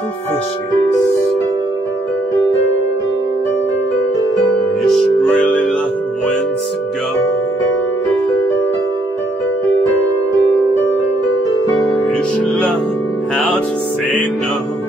You should really learn when to go. You should learn how to say no.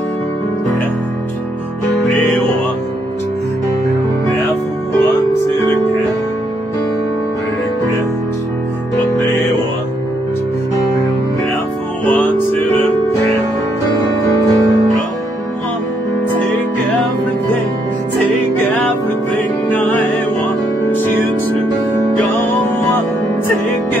everything I want you to go on, take it.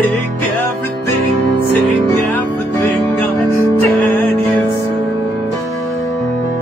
Take everything, take everything I dare you.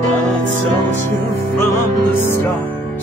I told you from the start,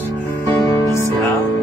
this hour.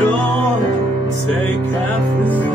gone, take half the